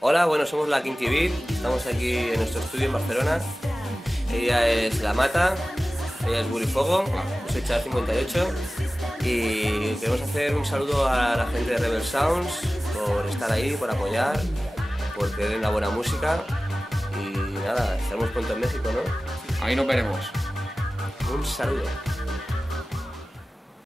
Hola, bueno, somos la Kinky Beat, estamos aquí en nuestro estudio en Barcelona. Ella es La Mata, ella es Burifogo, yo soy Char 58 y queremos hacer un saludo a la gente de Rebel Sounds por estar ahí, por apoyar, por creer en la buena música y nada, estaremos pronto en México, ¿no? Ahí nos veremos. Un saludo.